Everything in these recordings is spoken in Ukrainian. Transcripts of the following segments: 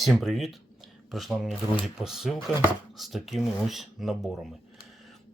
Всім привіт! Прийшла мені, друзі, посилка з такими ось наборами.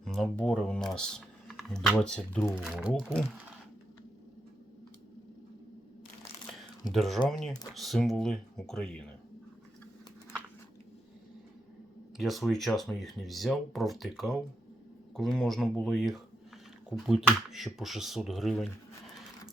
Набори у нас 22-го року. Державні символи України. Я своєчасно їх не взяв, провтикав, коли можна було їх купити ще по 600 гривень.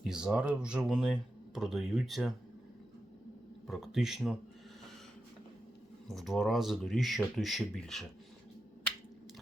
І зараз вже вони продаються практично в два рази доріжче, а то ще більше.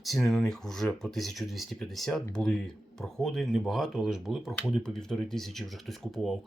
Ціни на них вже по 1250, були проходи, небагато, але ж були проходи по півтори тисячі, вже хтось купував.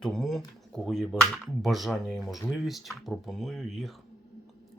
Тому, в кого є бажання і можливість, пропоную їх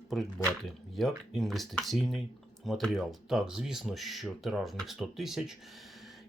придбати як інвестиційний матеріал. Так, звісно, що тираж в них 100 тисяч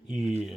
і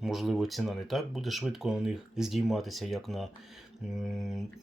можливо ціна не так буде швидко на них здійматися, як на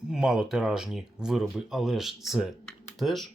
малотиражні вироби, але ж це теж,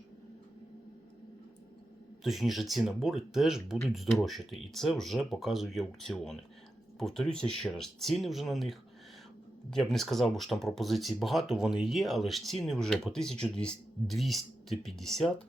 точніше, ці набори теж будуть здорожчати. І це вже показують аукціони. Повторюся ще раз, ціни вже на них. Я б не сказав, бо що там пропозицій багато, вони є, але ж ціни вже по 1250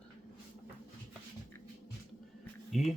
і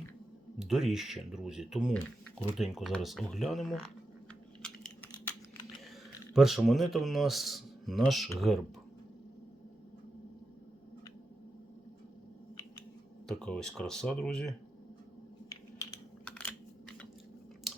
доріжче, друзі. Тому коротенько зараз оглянемо. Перша монета у нас наш герб. Така ось краса, друзі.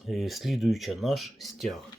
І Слідуюча наш стяг.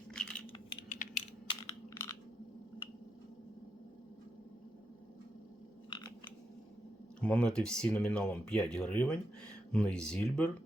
Монети всі номіналом 5 гривень. Нейзільбер.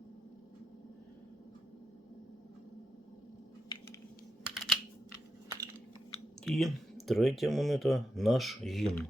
І третя монета наш гімн.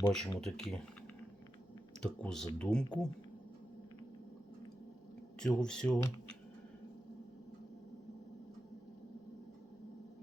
Бачимо такі, таку задумку цього всього.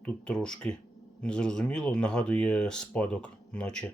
Тут трошки незрозуміло, нагадує спадок, наче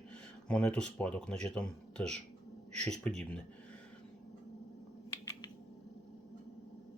монету спадок, наче там теж щось подібне.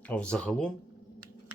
А взагалом,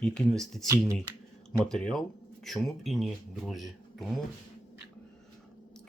як інвестиційний матеріал, чому б і ні, друзі. Тому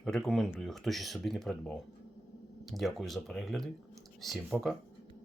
рекомендую, хто ще собі не придбав. Дякую за перегляди. Всім пока.